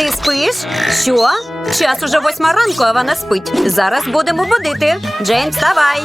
Ти спиш? Що? Час уже восьма ранку, а вона спить. Зараз будемо будити. Джейн, вставай.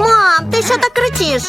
Мам, ти що так кричиш?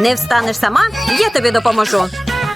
Не встанеш сама, я тобі допоможу.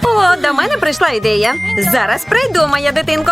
О, до мене прийшла ідея. Зараз прийду, моя дитинко.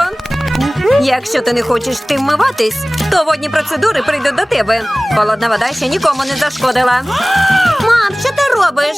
Якщо ти не хочеш ти вмиватись, то водні процедури прийдуть до тебе. Холодна вода ще нікому не зашкодила. Мам, що ти робиш?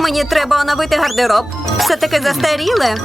Мені треба оновити гардероб. Все таки застаріле.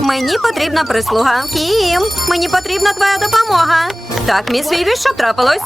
Мені потрібна прислуга. Кім, мені потрібна твоя допомога. Так, міс Віві, що трапилось?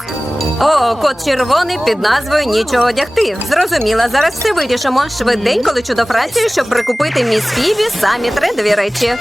О, кот червоний під назвою Нічого одягти. Зрозуміла, зараз все вирішимо. Швиденько лечу до Франції, щоб прикупити міс Фіві самі трендові речі.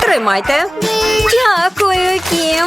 Тримайте. Дякую, Кім.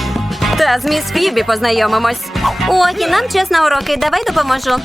Та з міс Фібі познайомимось. О, і нам час на уроки. Давай допоможу.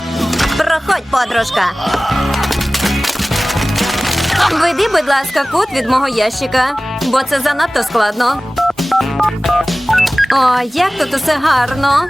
Проходь, подружка. Веди, будь ласка, код від мого ящика, бо це занадто складно. О, як тут усе гарно.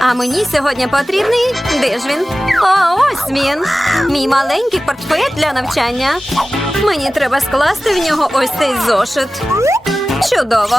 А мені сьогодні потрібний. Де ж він? О, ось він. Мій маленький портфель для навчання. Мені треба скласти в нього ось цей зошит. Чудово.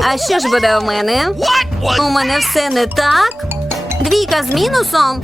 А що ж буде у мене? У мене все не так. Двійка з мінусом.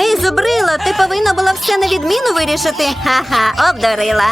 Ей, зубрила, ти повинна була все на відміну вирішити. Ха-ха, обдарила.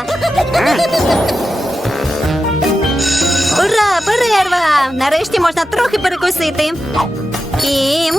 Ура, перерва! Нарешті можна трохи перекусити. Кім,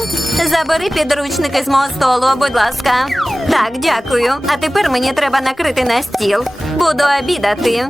забери підручники з мого столу, будь ласка. Так, дякую. А тепер мені треба накрити на стіл. Буду обідати.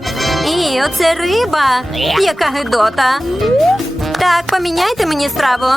І оце риба. Яка гидота. Так, поміняйте мені страву.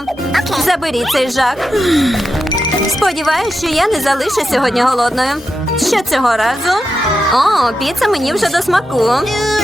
Заберіть цей жах. Сподіваюсь, що я не залишу сьогодні голодною. Що цього разу? О, піца мені вже до смаку.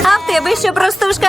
А в тебе що, простушка?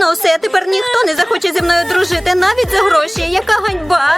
Ну все, тепер ніхто не захоче зі мною дружити, навіть за гроші. Яка ганьба.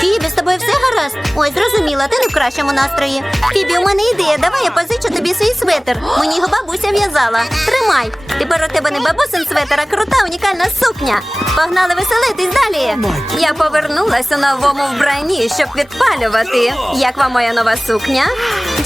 Фібі, з тобою все гаразд? Ой, зрозуміла, ти не в кращому настрої. Фібі, у мене ідея. Давай я позичу тобі свій светр. Мені його бабуся в'язала. Тримай. Тепер у тебе не бабусин светр, а крута унікальна сукня. Погнали веселитись далі. Я повернулась у новому вбранні, щоб відпалювати. Як вам моя нова сукня?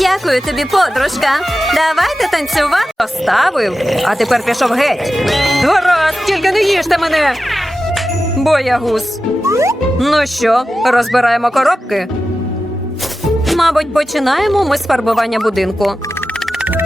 Дякую тобі, подружка. Давайте танцювати. Поставив, а тепер пішов геть. Гаразд, тільки не їжте мене. Боягуз. Ну що, розбираємо коробки? Мабуть, починаємо ми з фарбування будинку.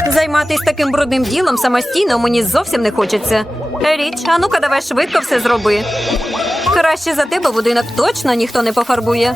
Займатись таким брудним ділом самостійно мені зовсім не хочеться. Річ, а ну-ка давай швидко все зроби. Краще за тебе будинок точно ніхто не пофарбує.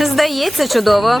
Здається, чудово.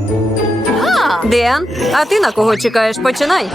Ден, а ти на кого чекаєш? Починай.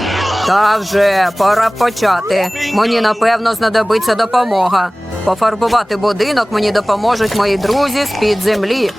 Та вже пора почати. Мені напевно знадобиться допомога. Пофарбувати будинок мені допоможуть мої друзі з під землі.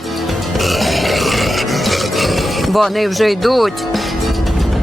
Вони вже йдуть.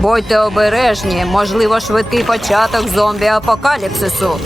Будьте обережні, можливо, швидкий початок зомбі-апокаліпсису.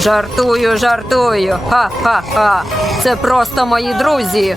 Жартую, жартую. Ха-ха-ха. Це просто мої друзі.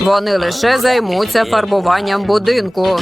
Вони лише займуться фарбуванням будинку.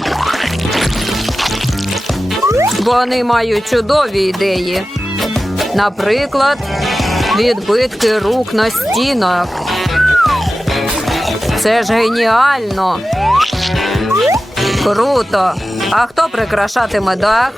Вони мають чудові ідеї. Наприклад, відбитки рук на стінах. Це ж геніально. Круто. А хто прикрашатиме дах?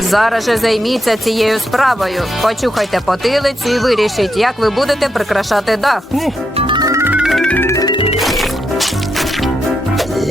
Зараз же займіться цією справою. Почухайте потилицю і вирішіть, як ви будете прикрашати дах.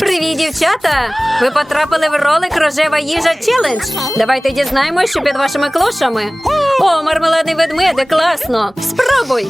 Привіт, дівчата! Ви потрапили в ролик Рожева їжа челендж. Давайте дізнаємося, що під вашими клошами. О, мармеладний ведмедик, класно! Спробуй!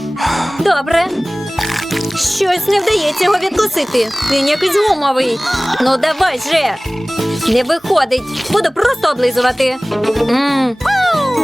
Добре. Щось не вдається його відкусити. Він якийсь гумовий. Ну давай же. Не виходить. Буду просто облизувати. м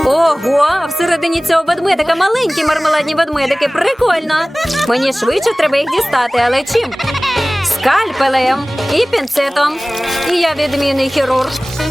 Ого, а всередині цього ведмедика маленькі мармеладні ведмедики. Прикольно. Мені швидше треба їх дістати, але чим? Скальпелем і пінцетом. І я відмінний хірург.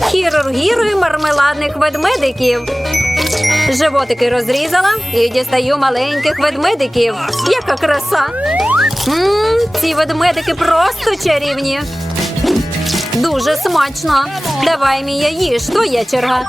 Хірургірую мармеладних ведмедиків. Животики розрізала і дістаю маленьких ведмедиків. Яка краса! Мм, ці ведмедики просто чарівні. Дуже смачно. Давай, Мія, їж, твоя черга.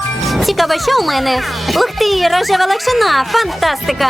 Цікаво, що у мене? Ух ти, рожева лакшина, фантастика!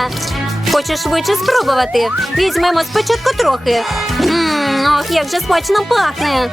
Хочеш швидше спробувати? Візьмемо спочатку трохи. Мм, ох, як же смачно пахне.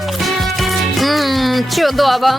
Мм, чудово.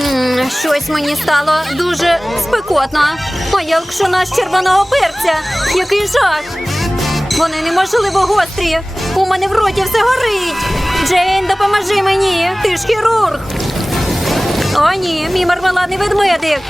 М, Щось мені стало дуже спекотно. Моя лакшина з червоного перця. Який жах! Вони неможливо гострі. У мене в роті все горить. Джейн, допоможи мені. Ти ж хірург. О, ні, мій мармеладний ведмедик.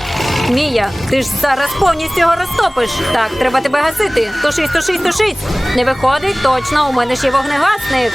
Мія, ти ж зараз повністю його розтопиш. Так, треба тебе гасити. Тушись, тушись, тушись. Не виходить, точно, у мене є вогнегасник.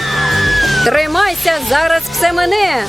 Тримайся, зараз все мене.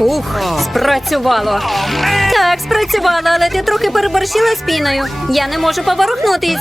Ух, спрацювало. Так, спрацювало, але ти трохи переборщила з піною. Я не можу поворухнутись.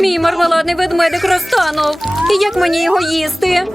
Мій мармеладний ведмедик розтанув. І як мені його їсти?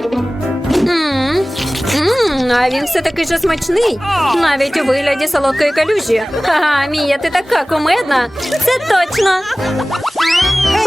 А він все такий же смачний. Навіть у вигляді солодкої калюжі. Ага, Мія, ти така кумедна. Це точно.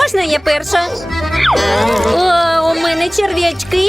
Можна я перша? О, у мене черв'ячки.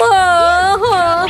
Ого.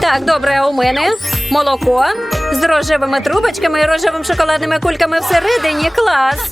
Так, добре, а у мене молоко з рожевими трубочками і рожевими шоколадними кульками всередині. Клас.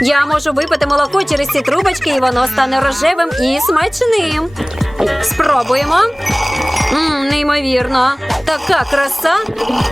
Я можу випити молоко через ці трубочки, і воно стане рожевим і смачним. Спробуємо. Мм, неймовірно. Така краса.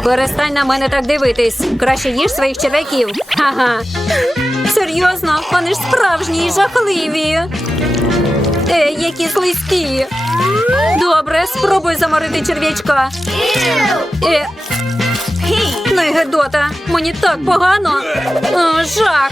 Перестань на мене так дивитись. Краще їж своїх черв'яків. Ага. Серйозно, вони ж справжні і жахливі. Ей, які слизькі. Добре, спробуй заморити черв'ячка. Е. Ну і гедота, мені так погано. О, жах.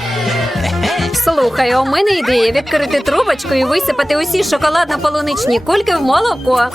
Слухай, у мене ідея відкрити трубочку і висипати усі шоколадно-полуничні кульки в молоко.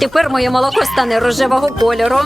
Тепер моє молоко стане рожевого кольору.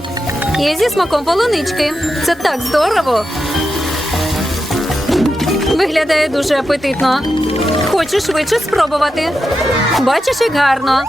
І зі смаком полунички. Це так здорово. Виглядає дуже апетитно. Хочу швидше спробувати. Бачиш, як гарно.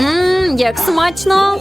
Мм, як смачно.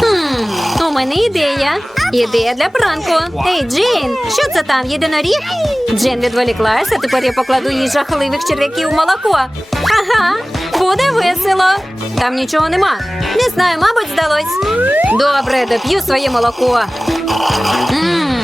Хм, у мене ідея. Ідея для пранку. Ей, Джейн, що це там? Єдиноріг? Джейн відволіклася, тепер я покладу їй жахливих черв'яків у молоко. Ага, буде весело. Там нічого нема. Не знаю, мабуть, здалось. Добре, доп'ю своє молоко. Мм,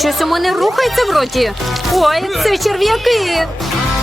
щось у мене рухається в роті. Ой, це черв'яки.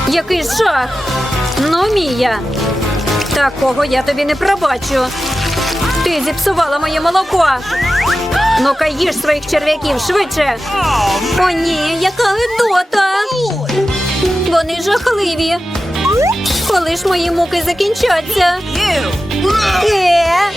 Який жах. Ну, Мія. Такого я тобі не пробачу. Ти зіпсувала моє молоко. Ну-ка їж своїх черв'яків швидше. О, ні, яка гидота. Вони жахливі. Коли ж мої муки закінчаться? Е,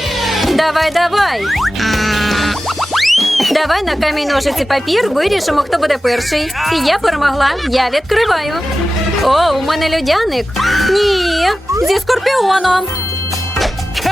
давай, давай. Давай на камінь ножиці папір вирішимо, хто буде перший. І я перемогла. Я відкриваю. О, у мене льодяник. Ні, зі скорпіоном.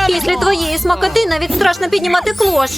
Після твоєї смакоти навіть страшно піднімати клош.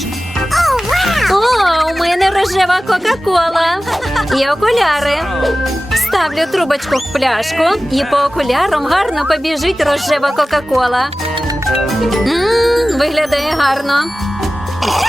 О, у мене рожева Кока-Кола. І окуляри. Ставлю трубочку в пляшку, і по окулярам гарно побіжить рожева Кока-Кола. Виглядає гарно.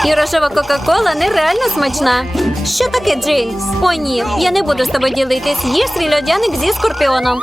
І рожева Кока-Кола нереально смачна. Що таке, Джейн? О, ні, я не буду з тобою ділитись. Їж свій льодяник зі скорпіоном.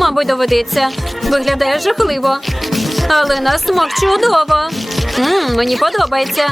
Мабуть, доведеться. Виглядає жахливо. Але на смак чудово. Мм, мені подобається.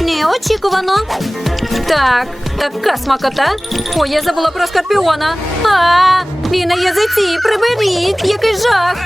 Неочікувано. Так, Така смакота. Ой, я забула про скорпіона. А, він на язиці, приберіть, який жах.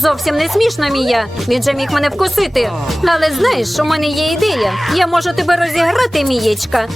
Зовсім не смішно, Мія. Він же міг мене вкусити. Але знаєш, у мене є ідея. Я можу тебе розіграти, Мієчка.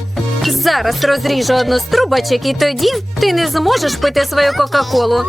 Зараз розріжу одну з трубочок, і тоді ти не зможеш пити свою Кока-Колу.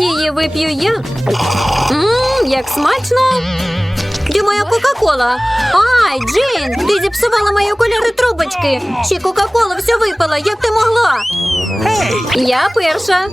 Її вип'ю я. Ммм, як смачно. Де моя Кока-Кола? Ай, Джейн, ти зіпсувала мої окуляри трубочки. Ще Кока-Кола все випала, як ти могла? Я перша.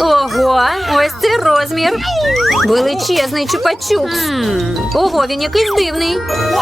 Ого, ось це розмір. Величезний чупа-чупс. Ого, він якийсь дивний.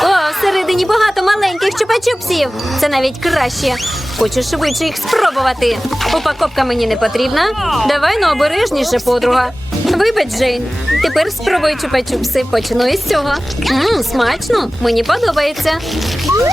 О, всередині багато маленьких чупа-чупсів. Це навіть краще. Хочу швидше їх спробувати. Упаковка мені не потрібна. Давай ну обережніше, подруга. Вибач, Джейн. Тепер спробуй чупа-чупси. Почну із цього. Мм, смачно. Мені подобається.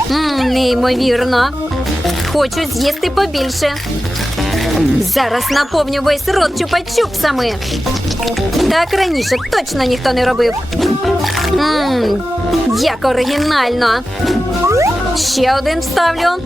Мм, неймовірно. Хочу з'їсти побільше. Зараз наповню весь рот чупа-чупсами. Так раніше точно ніхто не робив. Мм, як оригінально. Ще один вставлю.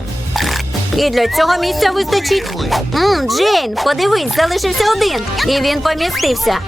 І для цього місця вистачить. Мм, Джейн, подивись, залишився один. І він помістився.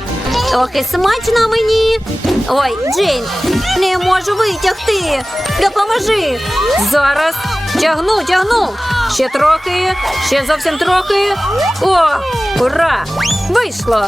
Ох, смачно мені. Ой, Джейн, не можу витягти. Допоможи. Зараз тягну, тягну. Ще трохи, ще зовсім трохи. О, ура! Вийшло.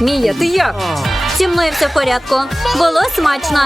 Мія, ти як? Зі мною все в порядку. Було смачно.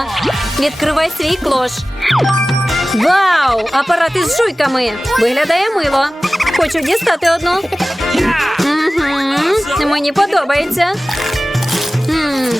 Відкривай свій клош. Вау! Апарат із жуйками. Виглядає мило. Хочу дістати одну. Угу, мені подобається.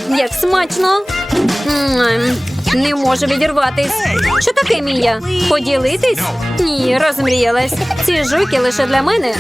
Як смачно. Не можу відірватись. Що таке, Мія? Поділитись? Ні, розмріялась. Ці жуйки лише для мене.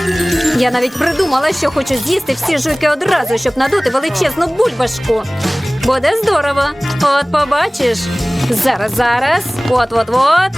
Я навіть придумала, що хочу з'їсти всі жуйки одразу, щоб надути величезну бульбашку. Буде здорово. От побачиш. Зараз, зараз. От, от, от.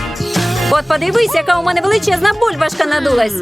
От подивись, яка у мене величезна бульбашка надулась.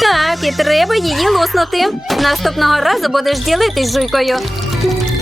Так, і треба її луснути. Наступного разу будеш ділитись жуйкою.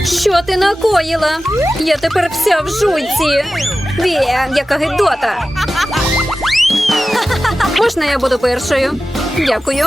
Що ти накоїла? Я тепер вся в жуйці. Вє, яка гидота. Можна я буду першою? Дякую.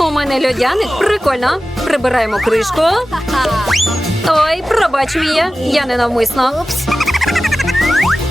У мене льодяник. Прикольно. Прибираємо кришку. Ой, пробач Мія, я ненавмисно.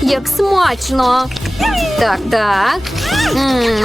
Як смачно. Так, так.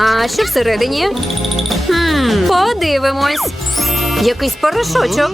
А що всередині? Подивимось. Якийсь порошочок.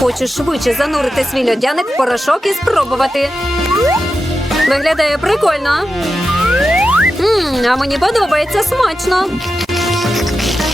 Хочу швидше занурити свій льодяник в порошок і спробувати. Виглядає прикольно. А мені подобається смачно.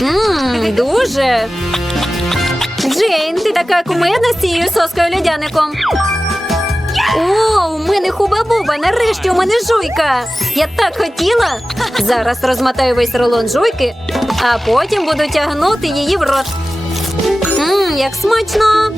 М, дуже. Джейн, ти така кумедна з цією соскою льодяником. О, у мене хуба-буба, нарешті у мене жуйка. Я так хотіла. Зараз розмотаю весь рулон жуйки, а потім буду тягнути її в рот. Мм, як смачно.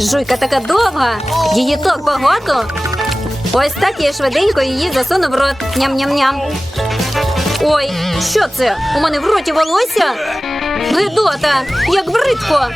Жуйка така довга, її так багато. Ось так я швиденько її засуну в рот. Ням-ням-ням. Ой, що це? У мене в роті волосся? Гидота, як бридко.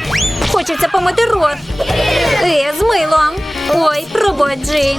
Хочеться помити рот. Е, з милом. Ой, пробач, Джейн.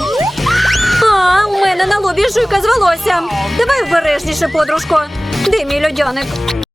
А, у мене на лобі жуйка з волоссям. Давай обережніше, подружко. Де мій льодяник?